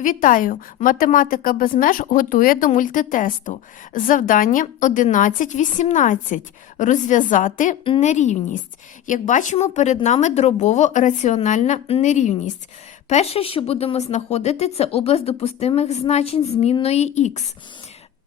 Вітаю! Математика без меж готує до мультитесту. Завдання 11.18. Розв'язати нерівність. Як бачимо, перед нами дробово-раціональна нерівність. Перше, що будемо знаходити, це область допустимих значень змінної х.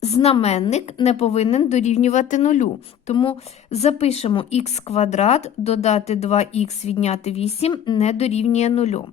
Знаменник не повинен дорівнювати нулю. Тому запишемо х квадрат, додати 2х, відняти 8 не дорівнює нулю.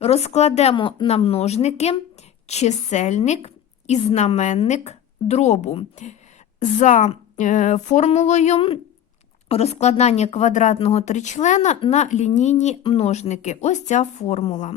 Розкладемо на множники чисельник і знаменник дробу. За е, формулою розкладання квадратного тричлена на лінійні множники. Ось ця формула.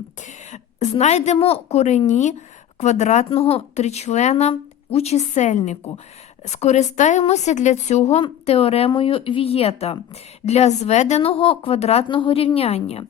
Знайдемо корені квадратного тричлена у чисельнику. Скористаємося для цього теоремою Вієта для зведеного квадратного рівняння.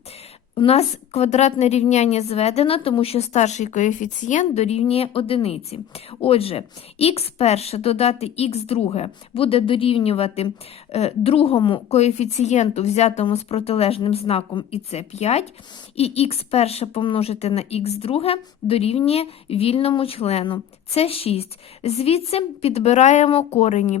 У нас квадратне рівняння зведено, тому що старший коефіцієнт дорівнює одиниці. Отже, х перше додати х друге буде дорівнювати е, другому коефіцієнту, взятому з протилежним знаком, і це 5, і х перше помножити на х друге дорівнює вільному члену. Це 6. Звідси підбираємо корені.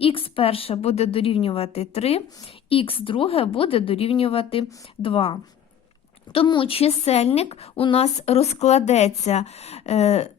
х перше буде дорівнювати 3, х друге буде дорівнювати 2. Тому чисельник у нас розкладеться е,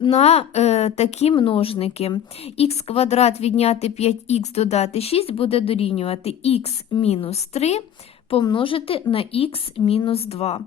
на е, такі множники. х квадрат відняти 5х додати 6 буде дорівнювати х мінус 3 помножити на х мінус 2.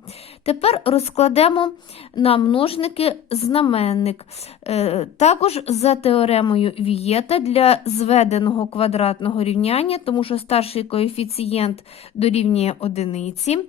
Тепер розкладемо на множники знаменник. Е, також за теоремою Вієта для зведеного квадратного рівняння, тому що старший коефіцієнт дорівнює одиниці.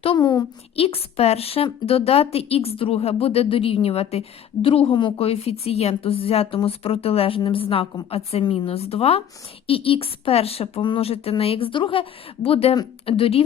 Тому х перше додати х друге буде дорівнювати другому коефіцієнту, взятому з протилежним знаком, а це мінус 2. І х перше помножити на х друге буде дорівнювати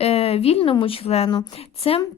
е, вільному члену. Це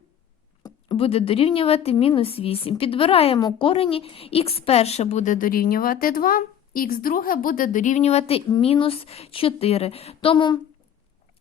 буде дорівнювати мінус 8. Підбираємо корені, х перше буде дорівнювати 2, х друге буде дорівнювати мінус 4. Тому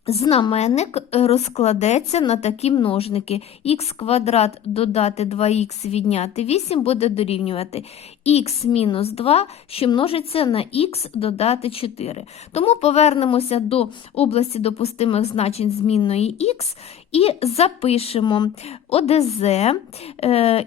знаменник розкладеться на такі множники. х квадрат додати 2х відняти 8 буде дорівнювати х мінус 2, що множиться на х додати 4. Тому повернемося до області допустимих значень змінної х і запишемо ОДЗ е,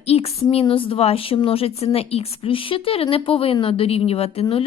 х мінус 2, що множиться на х плюс 4, не повинно дорівнювати 0.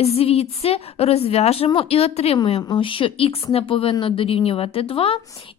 Звідси розв'яжемо і отримуємо, що х не повинно дорівнювати 2,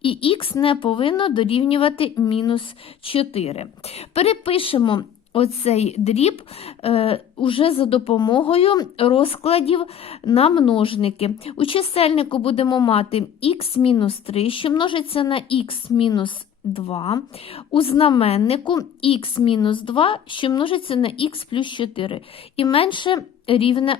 і х не повинно дорівнювати мінус 4. Перепишемо оцей дріб е, уже за допомогою розкладів на множники. У чисельнику будемо мати х мінус 3, що множиться на х мінус 2. У знаменнику х мінус 2, що множиться на х плюс 4. І менше рівне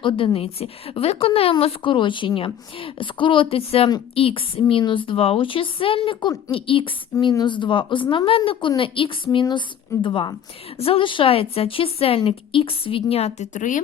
одиниці. Виконаємо скорочення. Скоротиться х мінус 2 у чисельнику і х мінус 2 у знаменнику на х мінус 2. Залишається чисельник х відняти 3.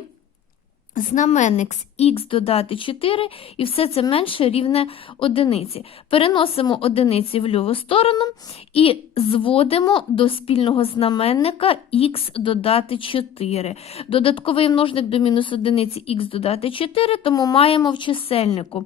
Знаменник з х додати 4, і все це менше рівне одиниці. Переносимо одиниці в ліву сторону і зводимо до спільного знаменника х додати 4. Додатковий множник до мінус одиниці х додати 4, тому маємо в чисельнику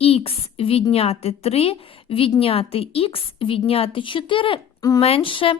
х відняти 3, відняти х, відняти 4 менше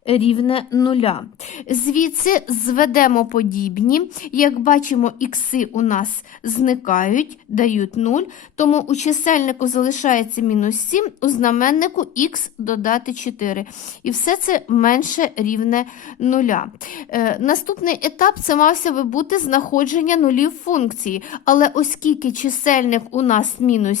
рівне нуля. Звідси зведемо подібні. Як бачимо, ікси у нас зникають, дають 0, тому у чисельнику залишається мінус 7, у знаменнику х додати 4. І все це менше рівне нуля. Е, наступний етап це мався би бути знаходження нулів функції. Але оскільки чисельник у нас мінус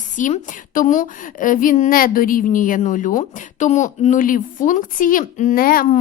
7, тому е, він не дорівнює нулю, тому нулів функції немає.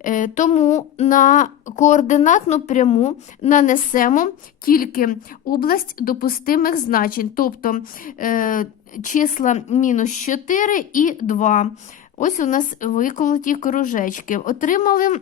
Е, Тому на координатну пряму нанесемо тільки область допустимих значень, тобто е, числа мінус 4 і 2. Ось у нас виколоті кружечки. Отримали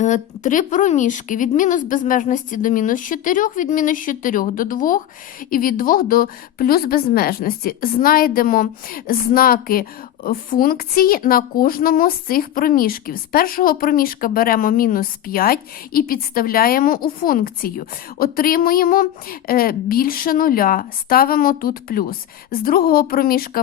Е, Три проміжки від мінус безмежності до мінус 4, від мінус 4 до 2 і від 2 до плюс безмежності. Знайдемо знаки функції на кожному з цих проміжків. З першого проміжка беремо мінус 5 і підставляємо у функцію. Отримуємо е, більше нуля, ставимо тут плюс. З другого проміжка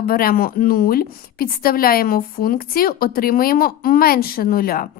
беремо 0, підставляємо функцію, отримуємо менше нуля.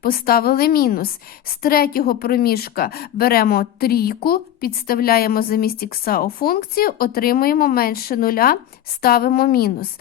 Поставили мінус. З третього проміжка беремо трійку, підставляємо замість ікса у функцію, отримуємо менше нуля, ставимо мінус.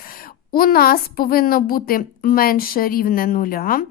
У нас повинно бути менше рівне нуля.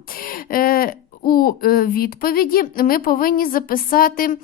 Е, у е, відповіді ми повинні записати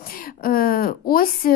е, ось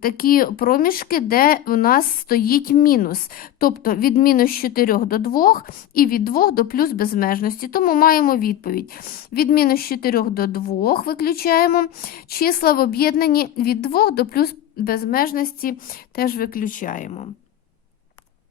такі проміжки, де у нас стоїть мінус. Тобто від мінус 4 до 2 і від 2 до плюс безмежності. Тому маємо відповідь. Від мінус 4 до 2 виключаємо числа в об'єднанні від 2 до плюс безмежності теж виключаємо.